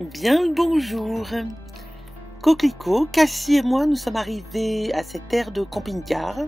Bien le bonjour. Coquelicot, Cassie et moi, nous sommes arrivés à cette aire de camping-car,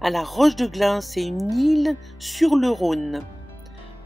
à la Roche de Glin, c'est une île sur le Rhône,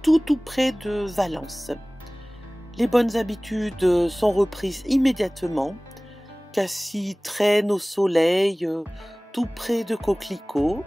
tout tout près de Valence. Les bonnes habitudes sont reprises immédiatement. Cassie traîne au soleil, tout près de Coquelicot.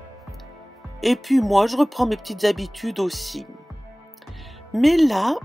Et puis moi, je reprends mes petites habitudes aussi. Mais là,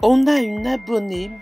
on a une abonnée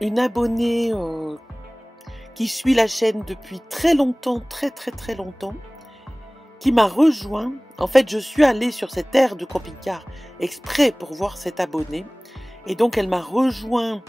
une abonnée euh, qui suit la chaîne depuis très longtemps, très très très longtemps, qui m'a rejoint. En fait, je suis allée sur cette aire de camping-car exprès pour voir cette abonnée. Et donc, elle m'a rejoint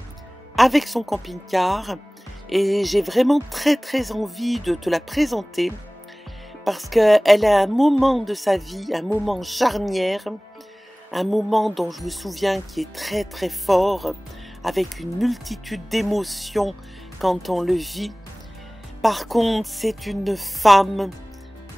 avec son camping-car. Et j'ai vraiment très très envie de te la présenter parce qu'elle a un moment de sa vie, un moment charnière, un moment dont je me souviens qui est très très fort, avec une multitude d'émotions quand on le vit. Par contre, c'est une femme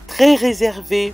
très réservée,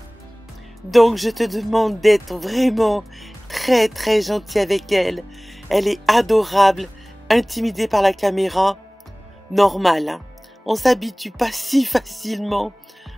donc je te demande d'être vraiment très très gentil avec elle. Elle est adorable, intimidée par la caméra, normal. Hein. On s'habitue pas si facilement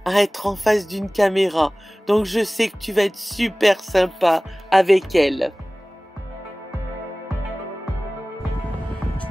à être en face d'une caméra, donc je sais que tu vas être super sympa avec elle.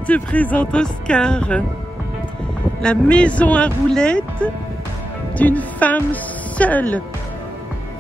Te présente Oscar, la maison à roulettes d'une femme seule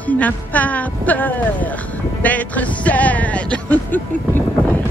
qui n'a pas peur d'être seule.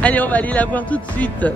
Allez, on va aller la voir tout de suite.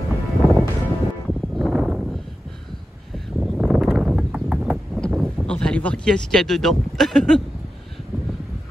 On va aller voir qui est-ce qu'il y a dedans.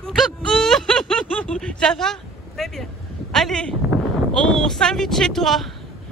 Coucou Ça va? Très bien. Allez, on s'invite chez toi.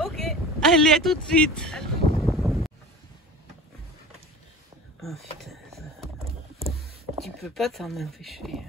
Ok. Allez, à tout de suite. Oh putain, ça... tu peux pas t'en empêcher.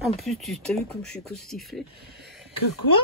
En plus, tu t'as vu comme je suis costiflé Que quoi?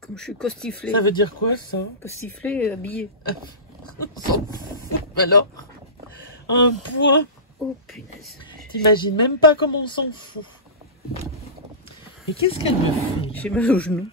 Comme je suis costiflé. Ça veut dire quoi ça? Costiflé, habillé. Alors? Un point Oh punaise. T'imagines même pas comment on s'en fout. Et qu'est-ce qu'elle me fait J'ai mal au genou.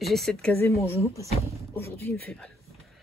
J'essaie de caser mon genou parce qu'aujourd'hui il me fait mal.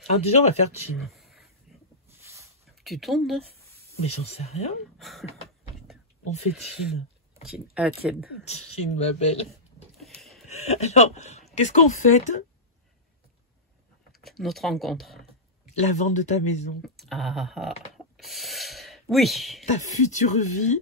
Ah, déjà, on va faire chin. Tu tournes Mais j'en sais rien. on fait chin. Tienne. Ah, tienne. Chin, ma belle. Alors, qu'est-ce qu'on fête? Notre rencontre. La vente de ta maison. Ah, ah. Oui. Ta future vie.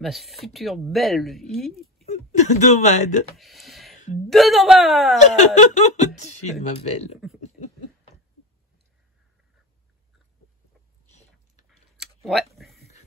Ma future belle vie. De nomade. De nomade Chin, ma belle. Ouais.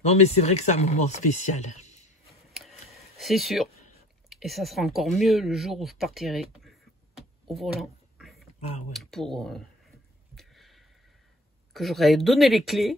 Non, mais c'est vrai que c'est un moment spécial. C'est sûr. Et ça sera encore mieux le jour où je partirai au volant Ah ouais. pour euh, que j'aurais donné les clés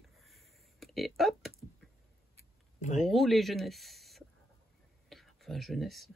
et hop, Ouais. rouler jeunesse. Enfin, jeunesse.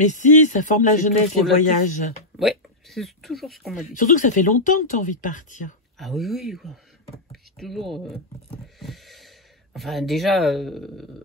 Mais si, ça forme la C'est jeunesse, les voyages. Ouais, c'est toujours ce qu'on m'a dit. Surtout que ça fait longtemps que tu as envie de partir. Ah oui, oui. J'ai toujours. euh, Enfin, déjà, euh,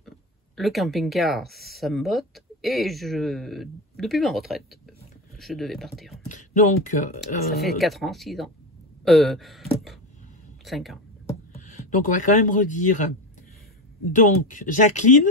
le camping-car, ça me botte. Et je. Depuis ma retraite, je devais partir. Donc, euh, Ça fait 4 ans, 6 ans. Euh. 5 ans. donc on va quand même redire. Donc, Jacqueline,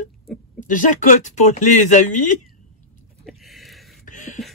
Jacotte pour les amis,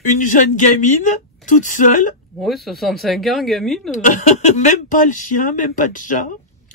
une jeune gamine, toute seule, Oui, 65 ans, gamine. même pas le chien, même pas de chat,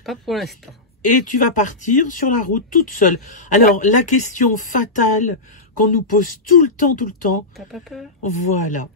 pas pour l'instant. et tu vas partir sur la route toute seule. Alors, la question fatale qu'on nous pose tout le temps, tout le temps, T'as pas peur? Voilà.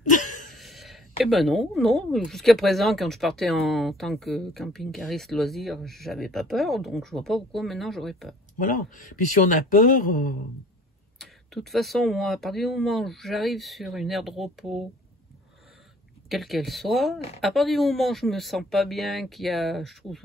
Eh ben non, non. Jusqu'à présent, quand je partais en tant que camping-cariste loisir, j'avais pas peur. Donc je vois pas pourquoi maintenant j'aurais peur. Voilà. Puis si on a peur, euh, De toute façon, moi, à partir du moment où j'arrive sur une aire de repos, quelle qu'elle soit, à partir du moment où je me sens pas bien, qu'il y a, je trouve,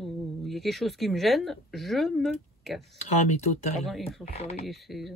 il y a quelque chose qui me gêne, je me casse. ah mais total. Pardon, il faut surveiller ces...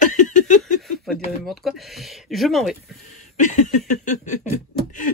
faut pas dire n'importe quoi. Je m'en vais.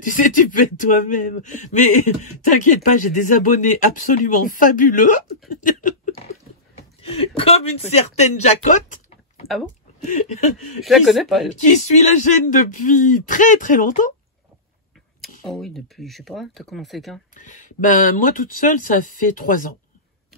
Tu sais, tu peux être toi-même. Mais t'inquiète pas, j'ai des abonnés absolument fabuleux. Comme une certaine Jacotte. Ah bon Je la connais pas. elle. qui suit la chaîne depuis très très longtemps. Oh oui, depuis, je sais pas, t'as commencé quand? Ben moi toute seule, ça fait trois ans.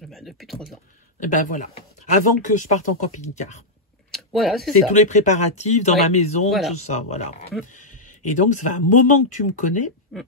Eh ben, Depuis trois ans. Et ben voilà, avant que je parte en camping-car. Voilà, c'est C'est ça. tous les préparatifs dans Ouais, la maison, voilà. tout ça, voilà. Mm. Et donc ça fait un moment que tu me connais. Mm.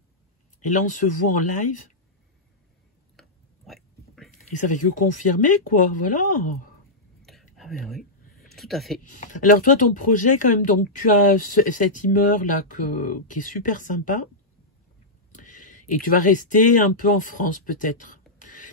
Et là on se voit en live. Ouais. Et ça fait que confirmer quoi, voilà. Ah ben oui, tout à fait. Alors toi, ton projet, quand même, donc tu as ce- cette immeur là que, qui est super sympa. Et tu vas rester un peu en France peut-être.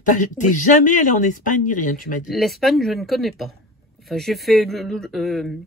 T'es Oui. jamais allé en Espagne ni rien, tu m'as dit. L'Espagne, je ne connais pas. Enfin, j'ai fait. le- euh,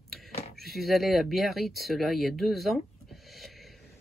je suis allée à Biarritz, là, il y a deux ans.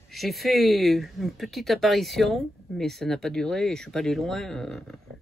J'ai fait une petite apparition, mais ça n'a pas duré et je suis pas allée loin. euh,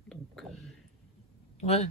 donc, euh, Ouais.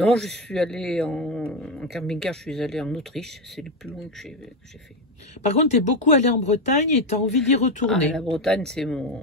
Non, je suis allée en, en camping-car, je suis allée en Autriche. C'est le plus loin que j'ai fait. Par contre, t'es beaucoup allé en Bretagne et t'as envie d'y Ah, retourner. la Bretagne, c'est mon.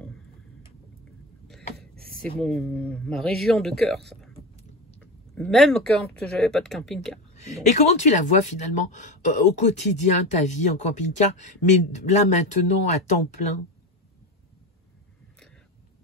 C'est mon ma région de cœur, ça. Même quand j'avais pas de camping-car. Et comment tu la vois finalement euh, au quotidien, ta vie en camping-car, mais là maintenant à temps plein?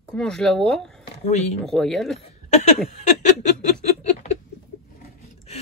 Comment je la vois? Oui. Royale.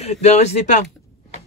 Non, je sais pas.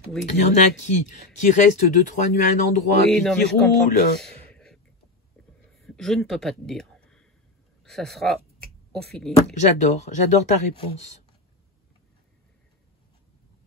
Oui. Il y en a qui qui restent deux trois nuits à un endroit, Oui, puis non, qui mais roulent. Je ne peux pas te dire. Ça sera au feeling. J'adore, j'adore ta réponse.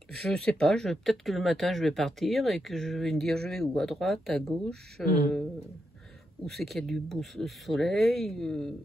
Je sais pas, je, peut-être que le matin je vais partir et que je vais me dire je vais où À droite, à gauche euh, Où c'est qu'il y a du beau so- soleil euh,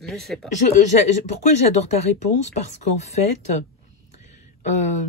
Je sais pas. Je, j'a- je- pourquoi j'adore ta réponse? Parce qu'en fait, euh,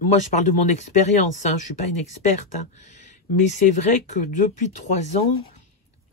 moi je parle de mon expérience, hein, je suis pas une experte, hein, mais c'est vrai que depuis trois ans,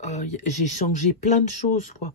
euh, j'ai changé plein de choses, quoi.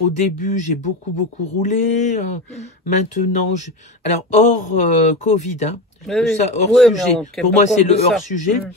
Au début, j'ai beaucoup beaucoup roulé. euh, Maintenant, je... alors hors euh, Covid, hein, Oui, ça, hors sujet. Pour moi, c'est le ça. hors sujet. Mm.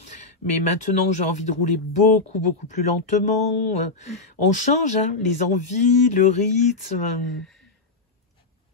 Mais maintenant, j'ai envie de rouler beaucoup, beaucoup plus lentement. Euh, On change, hein, les envies, le rythme.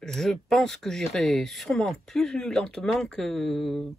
Je pense que j'irai sûrement plus lentement que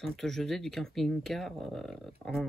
quand je faisais du camping-car euh, en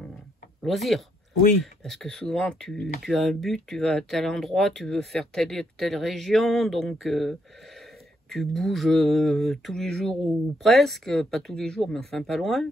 loisir. Oui, Parce que souvent, tu, tu as un but, tu vas à tel endroit, tu veux faire telle et telle région, donc euh, tu bouges euh, tous les jours ou presque, pas tous les jours, mais enfin pas loin.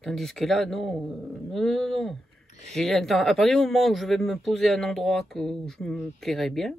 Tandis que là, non, euh, non, non, non. À partir du moment où je vais me poser à un endroit que, où je me plairais bien,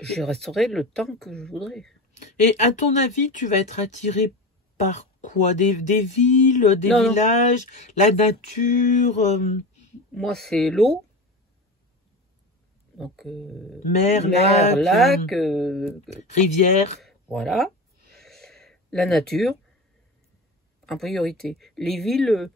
je resterai le temps que je voudrais. Et à ton avis, tu vas être attiré par quoi? Des, des villes, des Non, non. villages, la nature, euh, Moi, c'est l'eau. Donc, euh, mer, mer, lac, lac, euh, rivière. Voilà. La nature, en priorité. Les villes,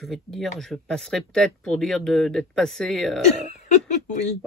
je vais te dire, je passerai peut-être pour dire d'être passé Oui.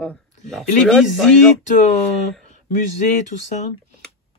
Les visites, euh, musées, tout ça.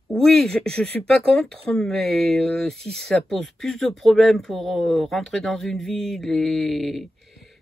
Oui, je, je suis pas contre, mais euh, si ça pose plus de problèmes pour euh, rentrer dans une ville et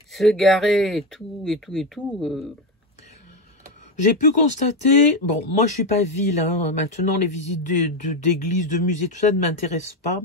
se garer et tout et tout et tout, J'ai pu constater, bon, moi je suis pas ville, hein, maintenant les visites de- de- d'églises, de, musées, tout ça ne m'intéresse pas,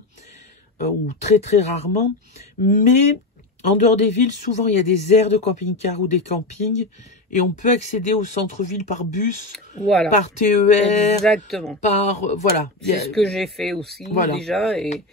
ou très très rarement, mais en dehors des villes, souvent il y a des aires de camping-car ou des campings, et on peut accéder au centre-ville par bus, voilà. par TER, Exactement. par, euh, voilà. C'est ce que j'ai fait aussi Voilà. déjà et,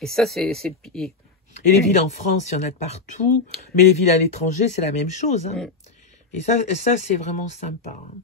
et ça c'est c'est le pire. Et les villes en France, il y en a de partout, mais les villes à l'étranger, c'est la même chose. hein. Mm. Et ça, ça c'est vraiment sympa. hein.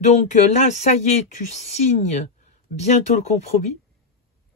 Donc euh, là, ça y est, tu signes bientôt le compromis.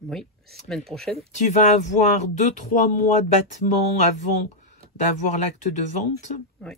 Oui, semaine prochaine. Tu vas avoir deux, trois mois de battement avant d'avoir l'acte de vente. Oui.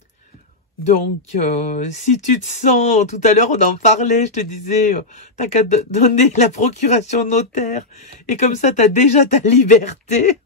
Donc, euh, si tu te sens, tout à l'heure on en parlait, je te disais, euh, t'as qu'à do- donner la procuration notaire, et comme ça t'as déjà ta liberté.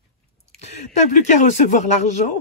T'as plus qu'à recevoir l'argent.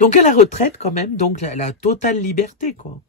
Donc à la retraite quand même, donc la, la totale liberté quoi.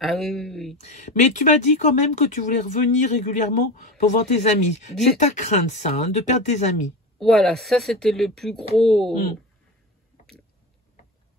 Ah oui, oui, oui. Mais tu m'as dit quand même que tu voulais revenir régulièrement pour voir tes amis. C'est ta crainte ça, hein, de perdre tes amis. Voilà, ça c'était le plus gros. Mm.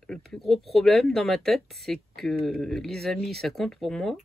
Le plus gros problème dans ma tête, c'est que les amis, ça compte pour moi.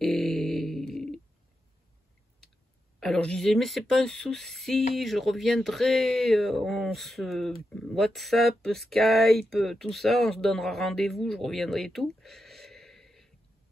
Et Alors je disais, mais c'est pas un souci, je reviendrai, euh, on se WhatsApp, Skype, euh, tout ça, on se donnera rendez-vous, je reviendrai et tout.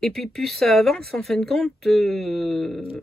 Et puis plus ça avance, en fin de compte, euh,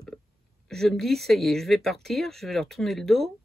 je me dis, ça y est, je vais partir, je vais leur tourner le dos.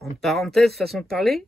En parenthèse, façon de parler.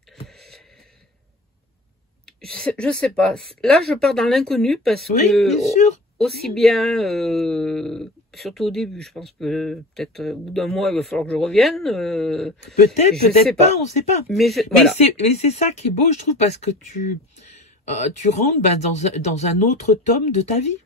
Je sais, je sais pas. Là, je pars dans l'inconnu parce Oui, que bien sûr. aussi bien, euh, surtout au début, je pense que peut-être euh, au bout d'un mois, il va falloir que je revienne. euh, Peut-être, peut-être pas, pas. on sait pas. mais voilà. c'est mais c'est ça qui est beau, je trouve, parce que tu euh, tu rentres bah, dans un- dans un autre tome de ta vie.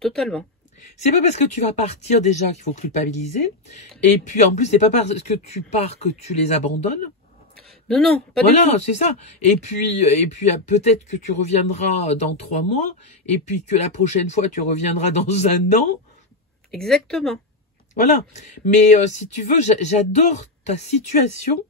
Totalement. C'est pas parce que tu vas partir déjà qu'il faut culpabiliser. Et puis en plus, c'est pas parce que tu pars que tu les abandonnes. Non, non, pas du tout. voilà, c'est ça. Et puis et puis euh, peut-être que tu reviendras dans trois mois, et puis que la prochaine fois tu reviendras dans un an. Exactement. Voilà. Mais euh, si tu veux, j'a- j'adore ta situation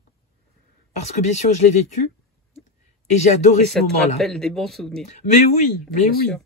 parce que bien sûr je l'ai vécu et j'ai adoré Et ce ça te moment-là. rappelle des bons souvenirs. Mais oui, mais bien oui. sûr.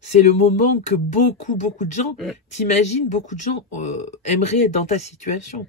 C'est le moment que beaucoup, beaucoup de gens, Mm. t'imagines, beaucoup de gens euh, aimeraient être dans ta situation.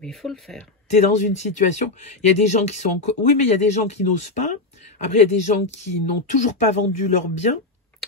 Mais il faut le faire. T'es dans une situation, il y a des gens qui sont. Oui, mais il y a des gens qui n'osent pas. Après, il y a des gens qui n'ont toujours pas vendu leurs biens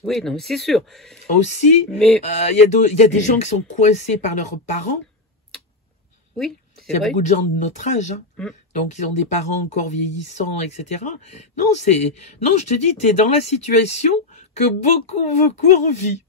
Oui, non, mais c'est sûr. aussi. Mais Euh, Il y, a d'au- il y a des gens qui sont coincés par leurs parents. oui, Il y c'est a vrai. beaucoup de gens de notre âge. hein. Mm. Donc, ils ont des parents encore vieillissants, etc. Non, c'est... Non, je te dis, t'es dans la situation que beaucoup, beaucoup envient.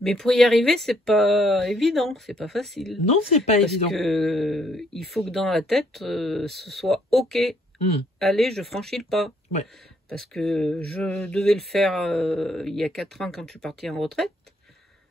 Mais pour y arriver, c'est pas évident, c'est pas facile. Non, c'est pas Parce évident. que il faut que dans la tête, euh, ce soit OK. Mm. Allez, je franchis le pas. Ouais. Parce que je devais le faire euh, il y a quatre ans quand je suis partie en retraite,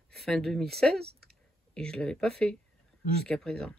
fin 2016, et je l'avais pas fait Mm. jusqu'à présent.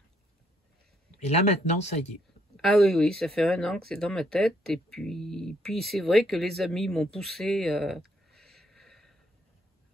Et là, maintenant, ça y est. Ah oui, oui, ça fait un an que c'est dans ma tête. Et puis, puis c'est vrai que les amis m'ont poussé euh,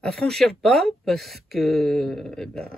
à franchir le pas parce que, eh ben,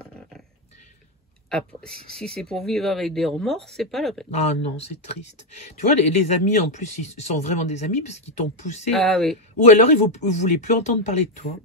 après, si c'est pour vivre avec des remords, c'est pas la peine. Ah non, c'est triste. Tu vois, les, les amis, en plus, ils sont vraiment des amis parce qu'ils t'ont poussé. Ah oui, Ou alors, ils ne voulaient plus entendre parler de toi.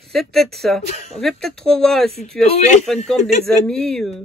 c'est peut-être ça. On va peut-être revoir la situation Oui. en fin de compte des amis. euh.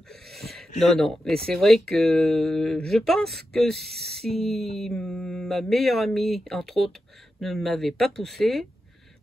Non, non, mais c'est vrai que je pense que si ma meilleure amie, entre autres, ne m'avait pas poussé,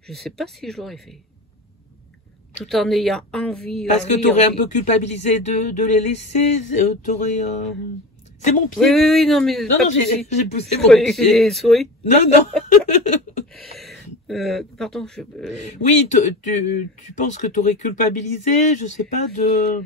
je sais pas si je l'aurais fait. Tout en ayant envie. Parce que tu aurais un peu culpabilisé de, de les laisser. euh, t'aurais, euh, C'est mon Oui, pied. oui, oui, non, mais. Non, non, de j'ai poussé mon pied. souris. Non, non. Euh, pardon, je. euh, Oui, te- tu, tu penses que tu aurais culpabilisé, je sais pas, de,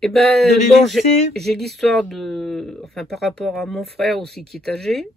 Eh de ben, les bon, j'ai laisser. j'ai l'histoire de. Enfin, par rapport à mon frère aussi qui est âgé.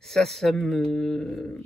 Ça, ça me.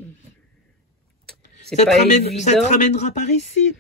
C'est Ça te, pas ramène- évident. ça te ramènera par ici.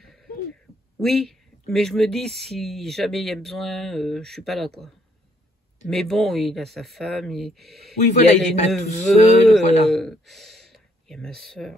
Oui, mais je me dis, si jamais il y a besoin, euh, je suis pas là, quoi. Mais bon, il a sa femme, il, Oui, il voilà, il a les est pas tout neveux, seul. Voilà. euh, il y a ma soeur.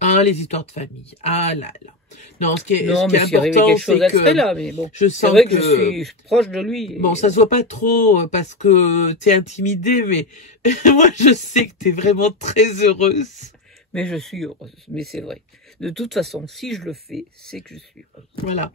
Ah, les histoires de famille. Ah là là. Non, ce qui est, Non, ce qui est important, c'est que là, mais bon. je sens vrai que, que je suis proche de lui. et- bon, ça se voit pas trop euh, parce que t'es intimidée, mais moi je sais que t'es vraiment très heureuse. Mais je suis heureuse, mais c'est vrai. De toute façon, si je le fais, c'est que je suis heureuse. Voilà.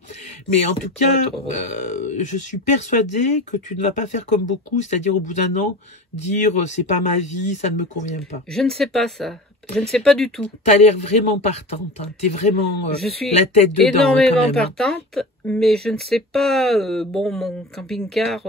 Mais en tout cas, euh, je suis persuadée que tu ne vas pas faire comme beaucoup, c'est-à-dire au bout d'un an, dire euh, c'est pas ma vie, ça ne me convient pas. Je ne sais pas ça. Je ne sais pas du tout. T'as l'air vraiment partante. Hein. T'es vraiment euh, Je suis la tête dedans. énormément quand même, hein. partante, mais je ne sais pas. euh, bon, mon camping-car,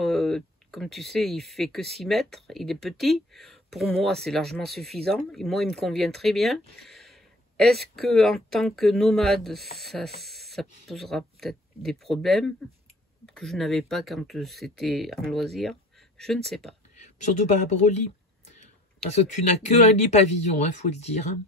comme tu sais, il fait que 6 mètres. Il est petit. Pour moi, c'est largement suffisant. Moi, il me convient très bien. Est-ce que, en tant que nomade, ça, ça posera peut-être des problèmes que je n'avais pas quand c'était en loisir? Je ne sais pas. Surtout par rapport au lit. Parce que tu n'as que un lit pavillon, hein, faut le dire. hein.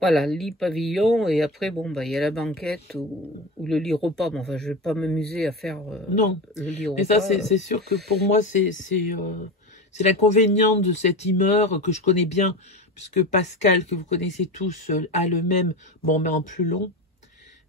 Voilà, lit pavillon, et après, bon, bah, il y a la banquette ou, ou le lit repas. Bon, enfin, je vais pas m'amuser à faire euh, Non. le lit repas. Et ça, c'est sûr que pour moi, c'est c'est euh, c'est l'inconvénient de cet immeuble que je connais bien, puisque Pascal, que vous connaissez tous, euh, a le même, bon, mais en plus long.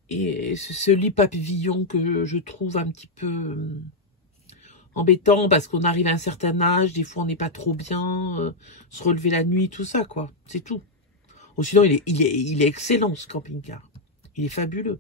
Et ce, lit pavillon que je, trouve un petit peu euh, embêtant, parce qu'on arrive à un certain âge, des fois on n'est pas trop bien, euh, se relever la nuit, tout ça, quoi. C'est tout. Ou sinon, il est excellent, ce camping-car. Il est fabuleux.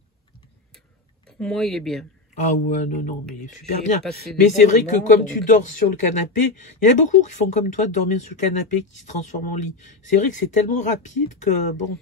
pour moi, il est bien. Ah ouais, non, non, mais super bien. Mais c'est vrai que comme donc- tu dors sur le canapé, il y en a beaucoup qui font comme toi de dormir sur le canapé qui se transforment en lit. C'est vrai que c'est tellement rapide que bon,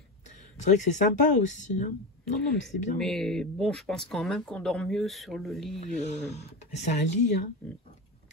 c'est vrai que c'est sympa aussi. Hein. Non, non, mais c'est bien. Mais bon, je pense quand même qu'on dort mieux sur le lit. euh, C'est un lit, hein.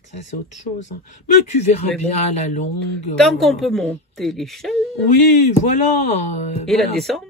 Ça, c'est autre chose. hein. Mais tu verras Mais bon. bien à la longue. Tant euh, qu'on peut monter l'échelle Oui, voilà. euh, et voilà. la descendre.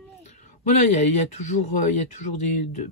Voilà, il y a, il y a toujours, euh, il y a toujours des. de-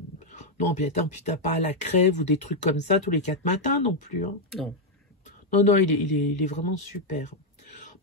Non, puis attends, puis t'as pas la crève ou des trucs comme ça tous les quatre matins non plus. Hein. Non. Non, non, il est, il est, il est vraiment super.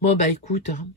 Bon, bah écoute, hein,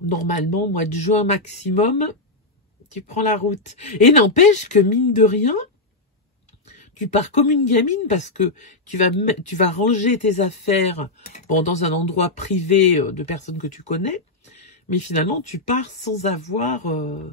normalement, mois de juin maximum, tu prends la route. Et n'empêche que, mine de rien, tu pars comme une gamine parce que tu vas, me- tu vas ranger tes affaires bon, dans un endroit privé euh, de personnes que tu connais, mais finalement, tu pars sans avoir euh,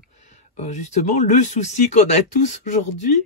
justement le souci qu'on a tous aujourd'hui.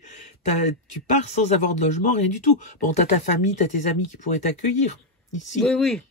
Tu pars sans avoir de logement, rien du tout. Bon, t'as ta famille, t'as tes amis qui pourraient t'accueillir ici. Oui, oui.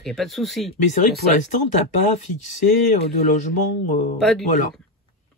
Il n'y a pas de souci. Mais c'est vrai que pour l'instant, t'as pas fixé euh, de logement. euh, Pas du voilà. tout.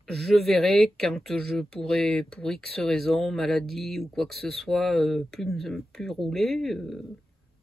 Je verrai quand je pourrai, pour X raisons, maladie ou quoi que ce soit, euh, plus, plus rouler. euh,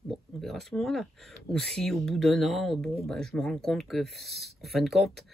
bon, on verra à ce moment-là. Ou si au bout d'un an, bon, ben, je me rends compte que, en fin de compte,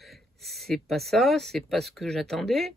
c'est pas ça, c'est pas ce que j'attendais.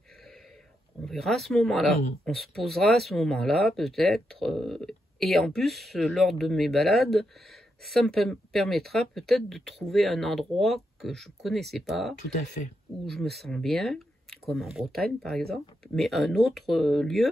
On verra à ce moment-là. Mm. On se posera à ce moment-là, peut-être. euh, et en plus, lors de mes balades, ça me per- permettra peut-être de trouver un endroit que je connaissais pas Tout à fait. où je me sens bien, comme en Bretagne par exemple, mais un autre euh, lieu.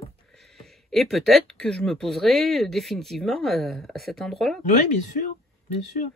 Et peut-être que je me poserai définitivement à, à cet endroit-là. Oui, bien sûr, bien sûr.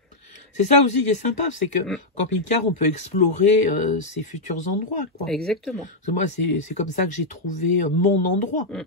C'est ça aussi qui est sympa, c'est que Mm. camping-car, on peut explorer euh, ses futurs endroits, quoi. Exactement. Parce que moi, c'est c'est comme ça que j'ai trouvé euh, mon endroit. Mm.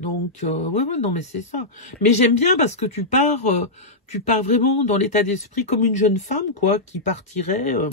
Donc, euh, ouais, ouais, non, mais c'est ça. Mais j'aime bien parce que tu pars, euh, tu pars vraiment dans l'état d'esprit comme une jeune femme, quoi, qui partirait euh,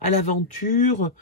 à l'aventure.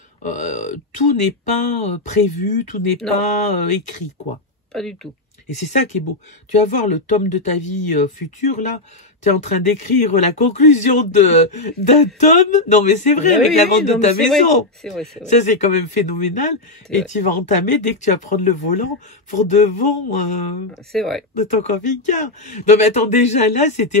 Euh, tout n'est pas euh, prévu, tout n'est pas euh, écrit, quoi. Pas du tout. Et c'est ça qui est beau. Tu vas voir le tome de ta vie euh, future, là. Tu es en train d'écrire la conclusion de d'un tome. Non, mais c'est vrai, Ah avec oui, la oui, vente de non, ta vrai. maison. C'est vrai, c'est vrai. Ça, c'est quand même phénoménal. Et vrai. tu vas entamer dès que tu vas prendre le volant pour de bon euh, C'est vrai. de ton camping-car. Non, mais attends, déjà là, c'était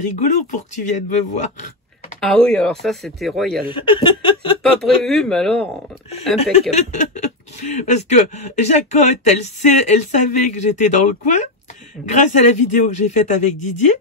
rigolo pour que tu viennes me voir. Ah oui, alors ça, c'était royal. c'est pas prévu, mais alors, impeccable. Parce que Jacotte, elle, sait, elle savait que j'étais dans le coin, Mhm. grâce à la vidéo que j'ai faite avec Didier.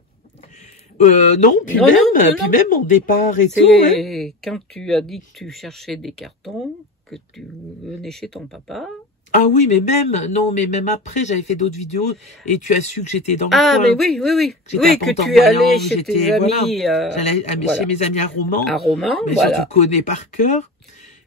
Euh, non, puis Non, même, non, non, puis même mon départ et tout. Hein. quand tu as dit que tu cherchais des cartons, que tu venais chez ton papa. Ah oui, mais même, non, mais même après, j'avais fait d'autres vidéos et tu as su que j'étais dans le Ah, coin. mais oui, oui, oui. Oui, que tu es allé chez tes amis euh, J'allais à, mes- voilà. chez mes amis à Romans. à Romain, mais voilà. tu connais par cœur.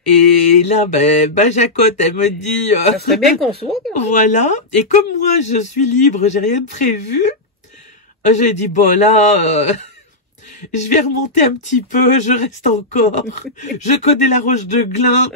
Et là, ben, ben Jacotte, elle me dit, euh, Ça serait bien qu'on se voilà. Et comme moi, je suis libre, j'ai rien de prévu. euh, J'ai dit, bon, là, euh, je vais remonter un petit peu, je reste encore. je connais la roche de Glin.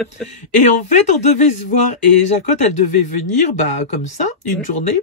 Et en fait, on devait se voir. Et Jacotte, elle devait venir, bah, comme ça, une Mm. journée.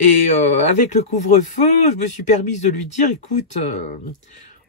Et euh, avec le couvre-feu, je me suis permise de lui dire, écoute, euh,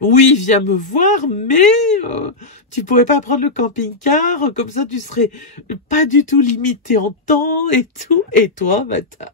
oui, viens me voir, mais euh, tu pourrais pas prendre le camping-car, comme ça tu serais pas du tout limité en temps et tout. Et toi, t'as-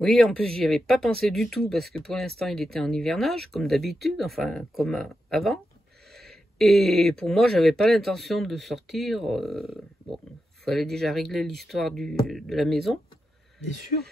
Oui, en plus, j'y avais pas pensé du tout parce que pour l'instant, il était en hivernage, comme d'habitude, enfin, comme euh, avant. Et pour moi, j'avais pas l'intention de sortir. euh, bon, fallait déjà régler l'histoire de la maison. bien sûr.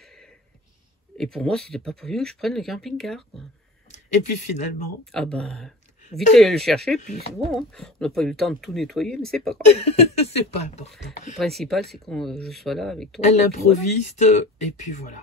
Et pour moi, c'était pas prévu que je prenne le camping-car. Et puis finalement, Ah ben, vite aller le chercher, puis c'est bon. hein. On n'a pas eu le temps de tout nettoyer, mais c'est pas grave. c'est pas important. Le principal, c'est que je sois là avec toi. Elle improviste, et puis voilà.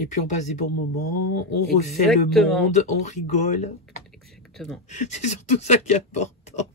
Et puis on passe des bons moments, on refait le Exactement. monde, on rigole. Exactement. C'est surtout ça qui est important.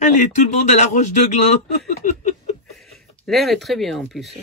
Allez, tout le monde à la roche de Glin. L'air est très bien en plus.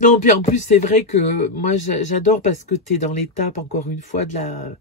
Non, puis en plus, c'est vrai que moi, j'a- j'adore parce que tu es dans l'étape, encore une fois, de la,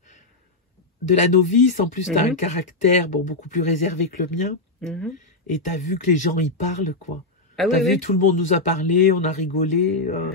de la novice. En plus, tu as Mhm. un caractère bon, beaucoup plus réservé que le mien. Mhm. Et tu as vu que les gens y parlent, quoi. Ah oui, T'as vu, oui. tout le monde nous a parlé, on a rigolé. euh,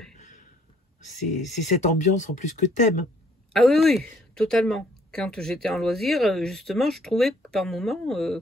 c'est cette ambiance en plus que t'aimes. Ah oui, oui, totalement. Quand j'étais en loisir, euh, justement, je trouvais que par moments, euh,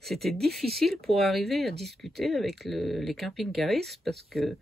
c'était difficile pour arriver à discuter avec le- les camping-caristes parce que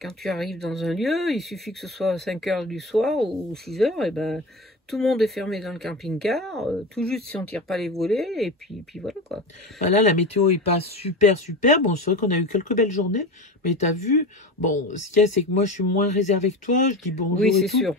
quand tu arrives dans un lieu, il suffit que ce soit 5 heures du soir ou 6 heures, et ben tout le monde est fermé dans le camping-car, euh, tout juste si on tire pas les volets, et puis, puis voilà quoi. Voilà, la météo est pas super super. Bon, c'est vrai qu'on a eu quelques belles journées, mais t'as vu, bon, ce qu'il y a, c'est que moi je suis moins réservée que toi, je dis bonjour oui, et c'est sûr.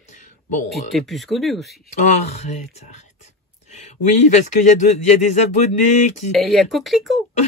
Bon, Puis euh, t'es plus connu aussi. arrête, arrête. Oui, parce qu'il y a de- y a des abonnés qui, Et il y a Coquelicot.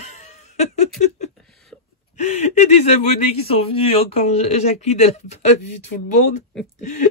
A des abonnés qui sont venus encore. Jacqueline, elle n'a pas vu tout le monde.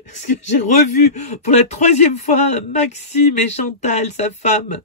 Parce que j'ai revu pour la troisième fois Maxime et Chantal, sa femme.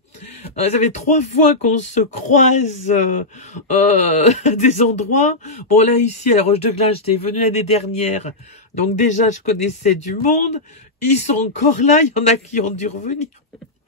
Euh, Ça fait trois fois qu'on se croise euh, euh, à des endroits. Bon, là, ici, à la Roche de Glin, j'étais venue l'année dernière. Donc déjà, je connaissais du monde. Ils sont encore là. Il y en a qui ont dû revenir.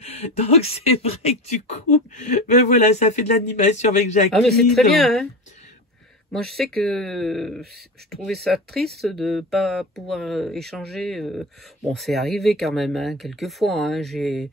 Donc c'est vrai que du coup, ben voilà, ça fait de l'animation avec Jacqueline. Ah mais c'est très bien, hein. Moi je sais que je trouvais ça triste de pas pouvoir euh, échanger. euh, Bon, c'est arrivé quand même, hein, quelquefois. Hein, j'ai,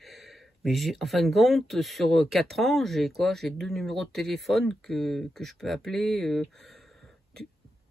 mais j'ai, en fin de compte, sur quatre ans, j'ai quoi? J'ai deux numéros de téléphone que je peux appeler. euh,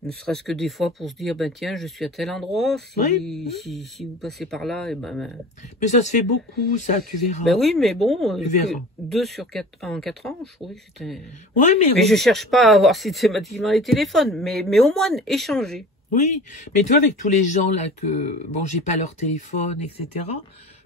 ne serait-ce que des fois pour se dire, ben tiens, je suis à tel endroit. Si Oui. si, si vous passez par là, et ben, ben, Mais ça se fait beaucoup, ça, tu verras. ben oui, mais bon, euh, Tu verras. que deux sur quatre en quatre ans, je trouvais que c'était. Ouais, mais, Mais je cherche pas à avoir systématiquement les téléphones, mais, mais au moins échanger. oui, mais toi, avec tous les gens là que, bon, j'ai pas leur téléphone, etc.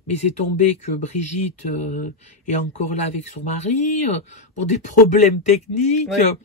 Mais c'est tombé que Brigitte euh, est encore là avec son mari euh, pour des problèmes techniques. Ouais. Euh,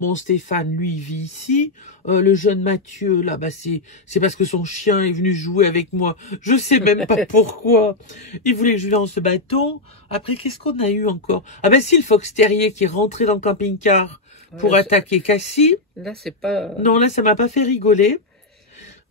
Bon, Stéphane, lui, il vit ici. Euh, le jeune Mathieu, là, bah c'est c'est parce que son chien est venu jouer avec moi. Je sais même pas pourquoi. Il voulait que je lance ce bâton. Après, qu'est-ce qu'on a eu encore? Ah ben si, le Fox Terrier qui est rentré dans le camping-car pour attaquer Cassie. Là, c'est pas. Non, là, ça m'a pas fait rigoler.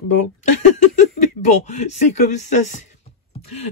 Bon. mais bon, c'est comme ça. c'est-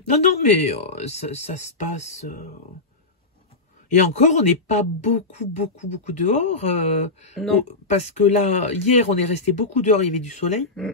Non, non, mais euh, ça, ça se passe. euh. Et encore, on n'est pas beaucoup, beaucoup, beaucoup dehors. euh, Non. Parce que là, hier, on est resté beaucoup dehors, il y avait du soleil. Mm.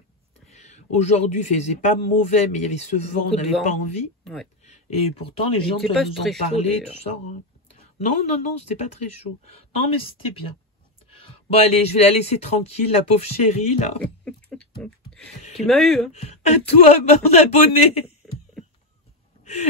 Aujourd'hui, il faisait pas mauvais, mais il y avait ce vent, on Beaucoup de n'avait pas envie. Ouais. Et pourtant, les gens doivent nous en chaud, parler, tout ça. hein. Non, non, non, c'était pas très chaud. Non, mais c'était bien. Bon, allez, je vais la laisser tranquille, la pauvre chérie, là. Tu m'as eu. Hein. À toi, mon abonné.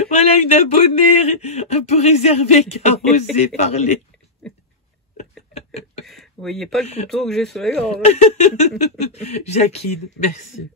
Voilà une abonnée un peu réservée qui a osé parler. Vous voyez pas le couteau que j'ai sur la gorge. Jacqueline, merci.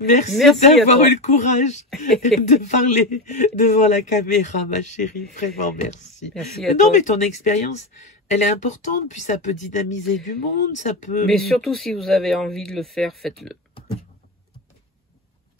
Merci, d'avoir eu le courage de parler devant la caméra, ma chérie. Vraiment, merci. Merci à non, toi. mais ton expérience, elle est importante, puis ça peut dynamiser du monde, ça peut... Mais surtout, si vous avez envie de le faire, faites-le.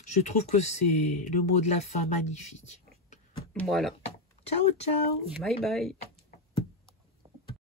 Je trouve que c'est le mot de la fin magnifique. Voilà. Ciao, ciao Bye bye.